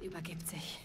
Sie übergibt sich.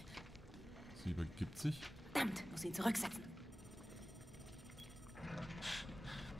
Sie übergibt sich. Verdammt, muss ihn zurücksetzen.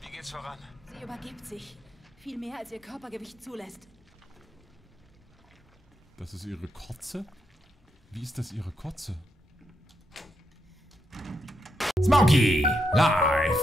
Wie geht's voran? Sie übergibt sich. Viel mehr, als ihr Körpergewicht zulässt. Das ist ihre Kotze? Wie ist das ihre Kotze? Smokey! Live!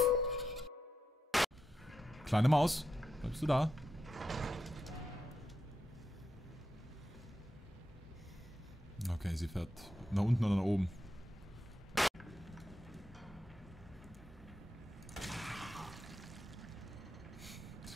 Kleine Maus, bleibst du da? Okay, sie fährt nach unten oder nach oben.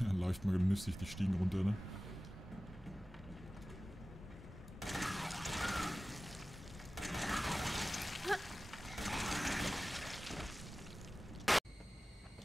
Dann läuft mal genüsslich die Stiegen runter, ne?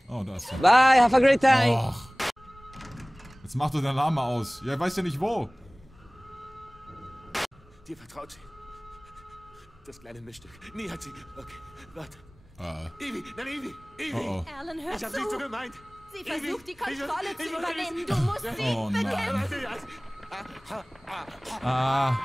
Oh, da ist er. Bye, have a great time. Och. Jetzt mach doch den Alarm aus. Ja, ich weiß ja nicht wo. Dir vertraut sie. Das kleine Mischstück. Nie hat sie. Okay, warte. Äh, Ivi, nein, Ivi, Ivi. oh Erlen, hör Ich hab's nicht so zu! gemeint. Sie Ivi, versucht, die Kontrolle ich zu übernehmen. Du musst sie Oh nein. bekämpfen. Oh. Ah.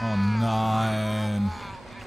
Oh nein.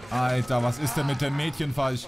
Alter, was ist denn mit dem Mädchen falsch?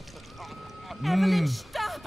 Hm. Stopp!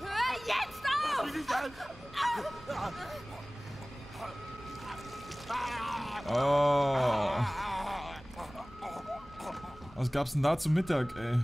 Hör jetzt auf! Oh. Was gab's denn da zum Mittag, ey?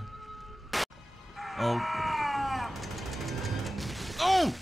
Oh. Oh!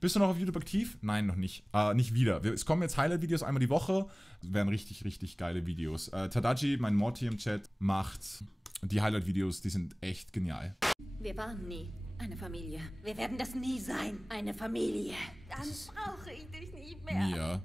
Bist du noch auf YouTube aktiv? Nein, noch nicht. Äh, nicht wieder. Es kommen jetzt Highlight-Videos einmal die Woche. Das wären richtig, richtig geile Videos. Äh, Tadaji, mein Morty im Chat, macht die Highlight-Videos. Die sind echt genial. Wir waren nie eine Familie. Wir werden das nie sein. Eine Familie. Dann brauche ich dich nicht mehr. Mia.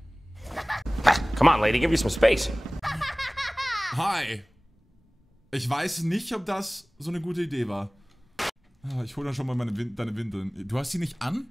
Come on, lady, give me some space. Hi. Ich weiß nicht, ob das so eine gute Idee war. Ah, Ich hole dann schon mal meine Win deine Windeln. Du hast sie nicht an?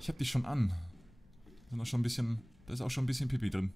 Ich hab die schon an. Da sind auch schon ein bisschen. Da ist auch schon ein bisschen Pipi drin.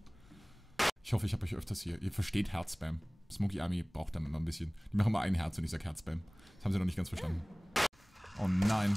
Ich hoffe, ich habe euch öfters hier. Ihr versteht Herzspam. Smoky Army braucht dann immer ein bisschen. Die machen mal ein Herz und ich sag Herzspam. Das haben sie noch nicht ganz verstanden. Oh nein.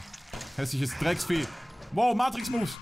Hässliches Drecksvieh. Wow, Matrix-Moves.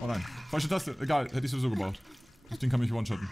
Oh nein. Falsche Taste. Egal, hätte ich sowieso gebraucht. Das Ding kann mich one-shotten.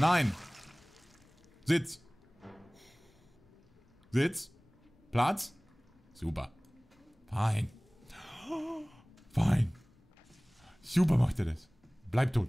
Nein. Sitz. Sitz. Platz. Super. Fein. Fein. Super macht er das. Bleib tot.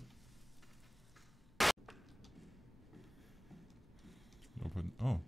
Oh.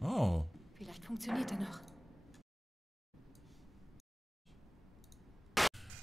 Oh. Vielleicht funktioniert er noch.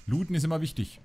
Looten ist immer wichtig,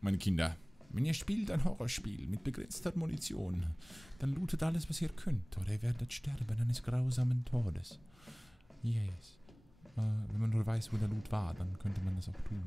meine Kinder. Wenn ihr spielt ein Horrorspiel mit begrenzter Munition, dann lootet alles, was ihr könnt, oder ihr werdet sterben eines grausamen Todes. Yes. Äh, wenn man nur weiß, wo der Loot war, dann könnte man das auch tun.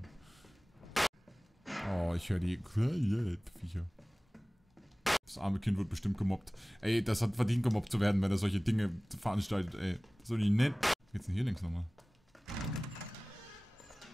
Oh, ich höre die Viecher. Das arme Kind wird bestimmt gemobbt. Ey, das hat verdient, gemobbt zu werden, wenn er solche Dinge veranstaltet, ey. So nicht nett. Geht's denn hier links nochmal?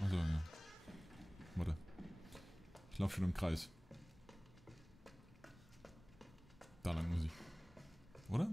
Achso, ja. Warte. Ich laufe schon im Kreis. Da lang muss ich. Oder?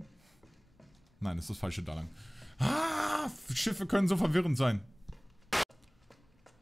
Nein, das ist das falsche da lang. Ah, Schiffe können so verwirrend sein.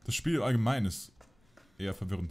Das Spiel allgemein ist eher verwirrend.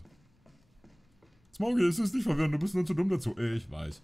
Smoggy, es ist nicht verwirrend, du bist nur zu dumm dazu. Ich weiß.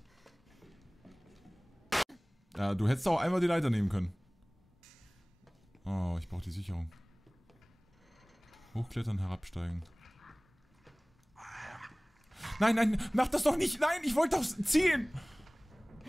Ja, du hättest auch einmal die Leiter nehmen können. Oh, ich brauche die Sicherung. Hochklettern, herabsteigen. Nein, nein, mach das doch nicht. Nein, ich wollte doch zielen.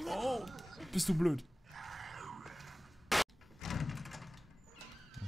Oh, bist du blöd.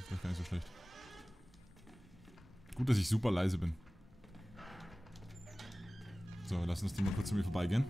Vielleicht gar nicht so schlecht. Gut, dass ich super leise bin. So, lass uns die mal kurz zu mir vorbeigehen.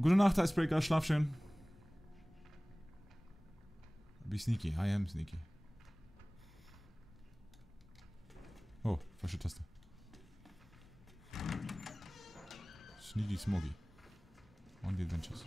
Gute Nacht, Icebreaker. Schlaf schön. Be sneaky. I am sneaky. Oh, falsche Taste. Sneaky Smoggy. On the Adventures.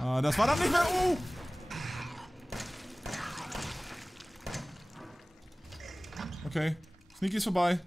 Ah, das war dann nicht mehr. Oh! Okay. Sneaky ist vorbei.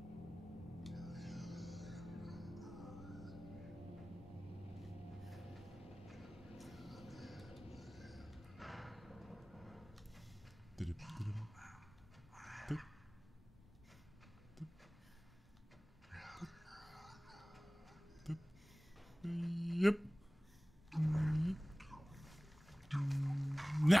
Na!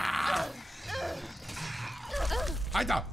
Alter!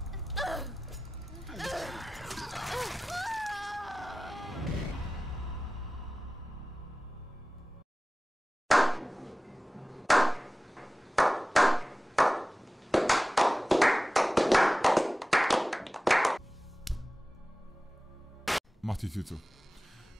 Mach die Tür zu.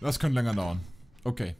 Das könnte länger dauern. Okay.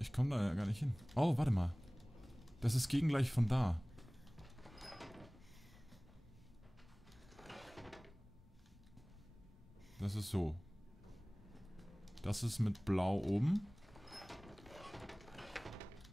Ich komme da ja gar nicht hin. Oh, warte mal. Das ist gegengleich von da. Das ist so. Das ist mit blau oben.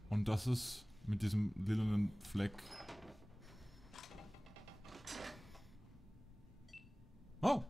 Und das ist mit diesem lilanen Fleck. Oh.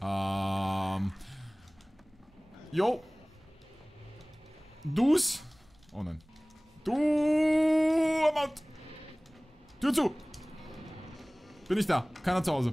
Ähm. Jo. Du's. Oh nein. Du Amount. Tür zu. Bin ich da. Keiner zu Hause.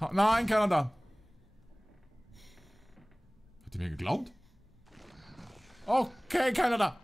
Ha Nein, keiner da. Hat ihr mir geglaubt? Okay, keiner da.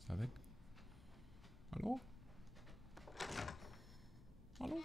Ist er weg? Hallo? Hallo?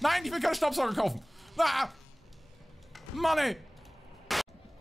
Nein, ich will keine Staubsauger kaufen. Ah! Mann, ey.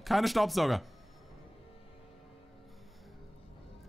Keine Staubsauger.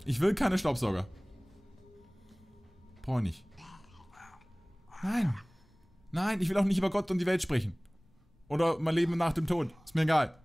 Ich will keine Staubsauger. Brauche ich nicht. Nein. Nein, ich will auch nicht über Gott und die Welt sprechen. Oder mein Leben nach dem Tod. Ist mir egal.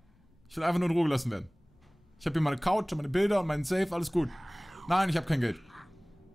Ich will einfach nur in Ruhe gelassen werden. Ich habe hier meine Couch und meine Bilder und meinen Safe, alles gut. Nein, ich habe kein Geld.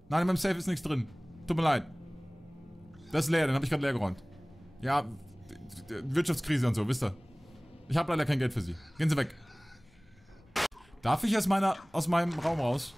Nein, in meinem Safe ist nichts drin. Tut mir leid. Das ist leer, den habe ich gerade leer geräumt. Ja, Wirtschaftskrise und so, wisst ihr. Ich habe leider kein Geld für sie. Gehen Sie weg. Darf ich aus meiner aus meinem Raum raus?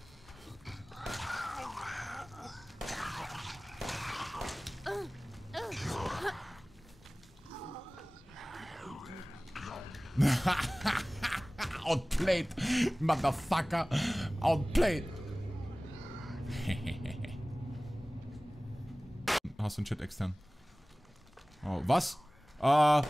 Outplayed, Motherfucker. Outplayed. Hast du einen Chat extern? Oh, was? Äh,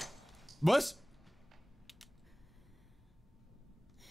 was?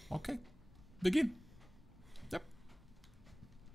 Okay. Wir gehen. Ja.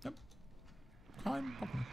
Ja. Kein Problem.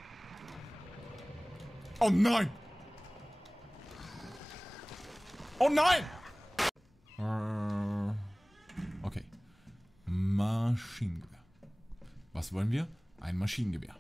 Oh nein! Oh nein! Äh, Okay. Maschinengewehr. Was wollen wir? Ein Maschinengewehr.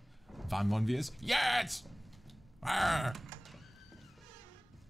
Wann wollen wir es? Jetzt!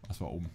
Was war oben?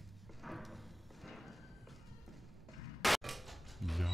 Ja.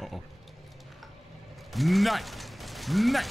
Oh oh. Nein! Nein!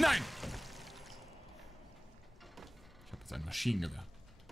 Nein! Ich habe jetzt ein Maschinengewehr.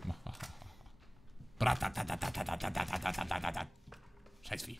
Scheiß Vieh.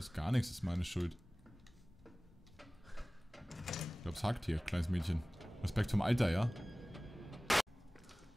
Das ist gar nichts, das ist meine Schuld. Ich glaube, es hakt hier, kleines Mädchen. Respekt zum Alter, ja?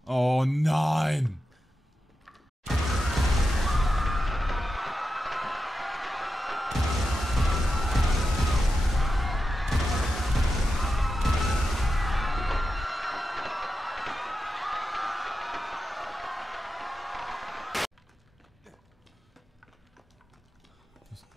Oh nein!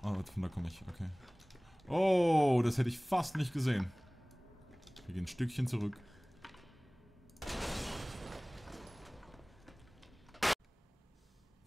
Oh, von da komme ich, okay. Oh, das hätte ich fast nicht gesehen. Wir gehen ein Stückchen zurück.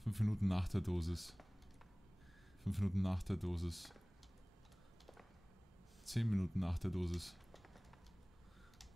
Fünf Minuten nach der Dosis. Fünf Minuten nach der Dosis. Zehn Minuten nach der Dosis.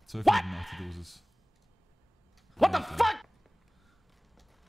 Zwölf Minuten nach der Dosis. What the fuck?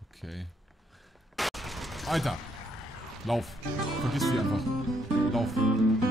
Okay. Alter! Lauf. Vergiss die einfach. Lauf.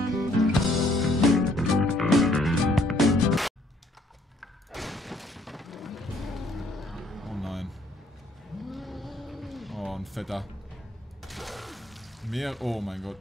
Verdammt, Vetter. Mehr. Oh mein Gott.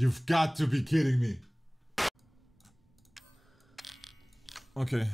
You've got to be kidding me. Okay.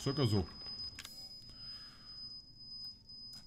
Circa so.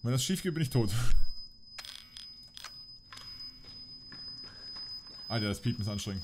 Wenn das schief geht, bin ich tot. Alter, das Piepen ist anstrengend.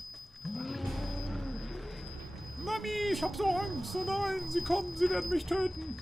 Mami, ich hab so Angst. Oh nein, sie kommen, sie werden mich töten.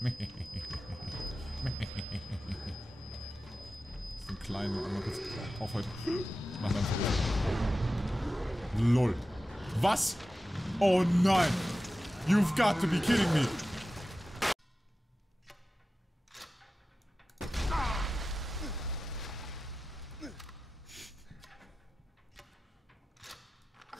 Das ist ein kleiner, einmal kurz aufhalten. Mach dann vorbei. LOL. Was? Oh nein. You've got to be kidding me.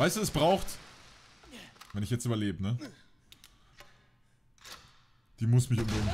Weißt du, es braucht... Wenn ich jetzt überlebe, ne? Die muss mich umbringen.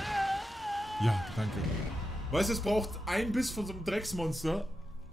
Ja, danke. Weißt du, es braucht ein Biss von so einem Drecksmonster,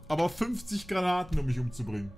aber 50 Granaten, um mich umzubringen.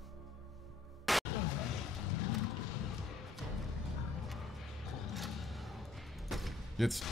Jetzt.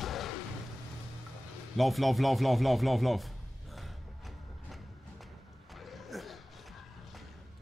Lauf, lauf, lauf, lauf, lauf, lauf, lauf.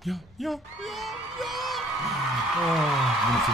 Ja, ja, ja, Oh,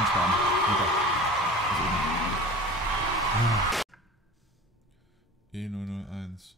sparen. Okay. Also oben. Ah. E001.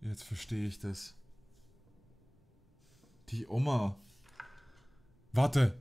Jetzt verstehe ich das. Die Oma. Warte.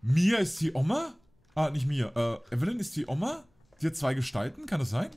Mia ist die Oma? Ah, nicht Mia. Äh, Evelyn ist die Oma? Die hat zwei Gestalten? Kann das sein?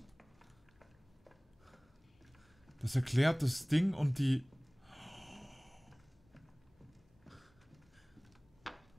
Das erklärt das Ding und die...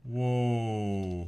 Wow.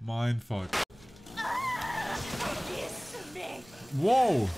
Mein Fuck. Wow.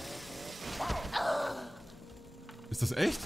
Ist das echt?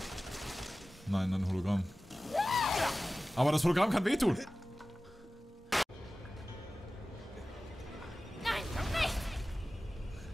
Nein, ein Hologramm. Aber das Hologramm kann wehtun. Nein, nicht!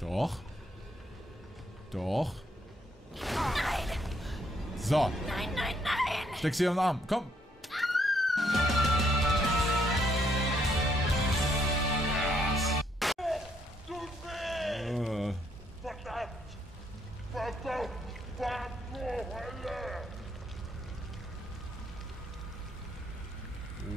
Doch. Doch. Nein! So, Nein, nein, nein! steck sie am Arm. Komm.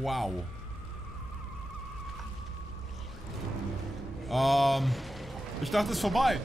Wow. Ähm, ich dachte, es ist vorbei.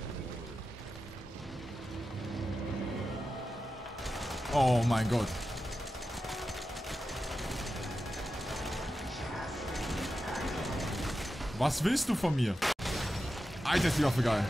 Oh mein Gott. Was willst du von mir? Alter, ist die Waffe geil.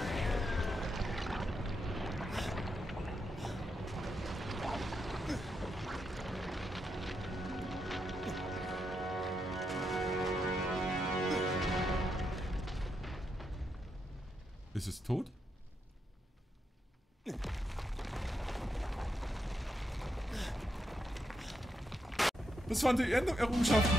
Das waren die Errungenschaften.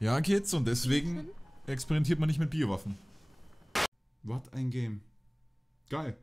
Ja, Kids, und deswegen experimentiert man nicht mit Biowaffen. What ein Game. Geil.